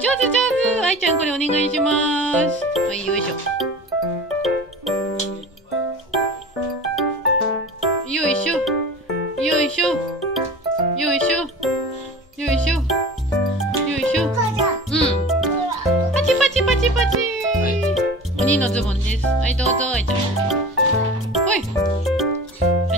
上手上手。愛ちゃんこれお願いします。はいよいしょ。よいしょ。よいしょ。よいしょ。よいしょ。よいしょ。うん。パチパチパチパチ、はい、鬼のズボンです。はいどうぞ愛ちゃん。ほい。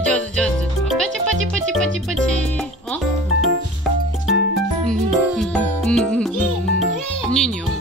上手上手。パチパチパチパチパチ。あ？うんうんうんうん。мнению.